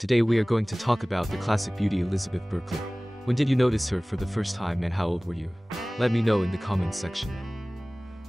Today we are going to talk about the classic beauty Elizabeth Berkley. When did you notice her for the first time and how old were you? Let me know in the comments section.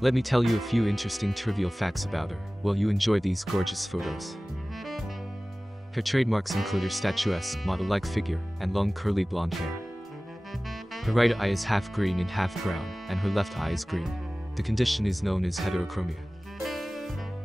Let me tell you a few interesting trivial facts about her, while you enjoy these gorgeous photos. Her trademarks include her statuesque, model-like figure, and long curly blonde hair. Her right eye is half green and half brown, and her left eye is green. The condition is known as heterochromia.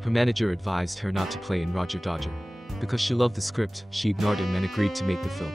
Her manager advised her not to play in Roger Dodger. Because she loved the script, she ignored him and agreed to make the film.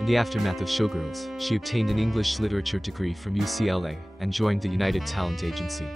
In the aftermath of Showgirls, she obtained an English literature degree from UCLA and joined the United Talent Agency.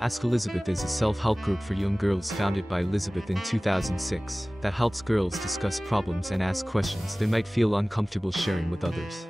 Ask Elizabeth is a self-help group for young girls founded by Elizabeth in 2006 that helps girls discuss problems and ask questions they might feel uncomfortable sharing with others.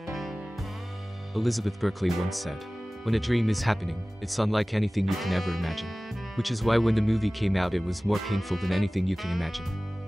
Elizabeth Berkley once said, When a dream is happening, it's unlike anything you can ever imagine. Which is why when the movie came out it was more painful than anything you can imagine.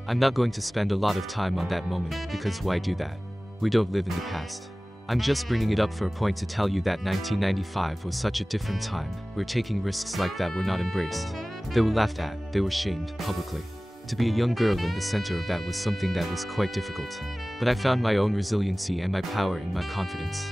I'm not going to spend a lot of time on that moment, because why do that? We don't live in the past. I'm just bringing it up for a point to tell you that 1995 was such a different time, where taking risks like that were not embraced. They were laughed at, they were shamed, publicly. To be a young girl in the center of that was something that was quite difficult. But I found my own resiliency and my power in my confidence.